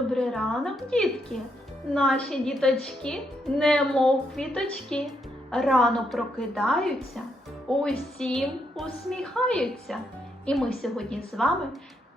ранок, дітки. Наші діточки, немов квіточки, рано прокидаються, усім усміхаються. І ми сьогодні з вами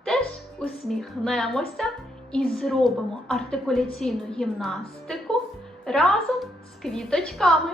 теж усміхнемося і зробимо артикуляційну гімнастику разом з квіточками.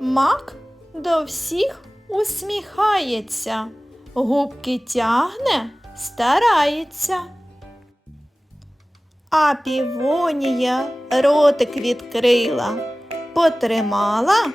Мак до всіх усміхається, губки тягне, старається. А півонія ротик відкрила, потримала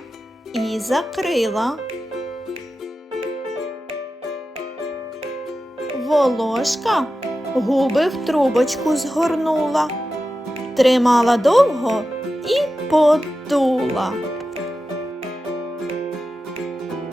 і закрила. Волошка губи в трубочку згорнула, тримала довго і подула.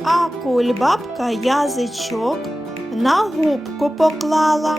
А кульбабка язичок на губку поклала.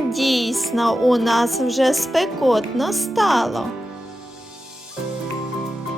Дійсно, у нас вже спекотно стало.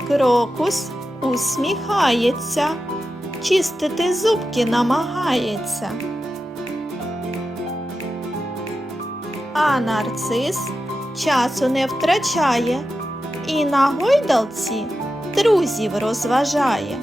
Крокус усміхається, чистити зубки намагається. А нарцис часу не втрачає і на гойдалці друзів розважає.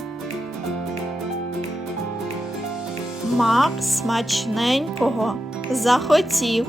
Мак смачненького захотів,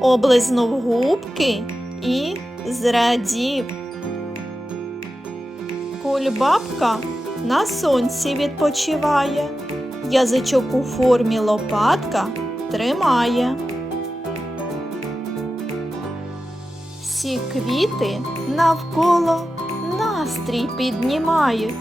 облизнув губки і зрадів. Кульбабка на сонці відпочиває, язичок у формі лопатка тримає. Всі квіти навколо настрій піднімають,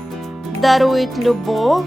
дарують любов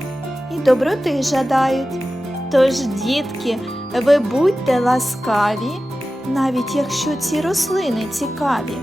і доброти жадають. Тож, дітки, ви будьте ласкаві, навіть якщо ці рослини цікаві.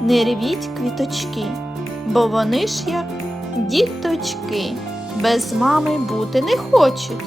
Не рвіть квіточки, бо вони ж як діточки, без мами бути не хочуть,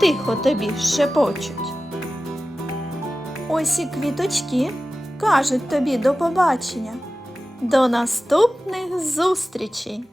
тихо тобі шепочуть. Ось і квіточки кажуть тобі до побачення. До наступних зустрічей!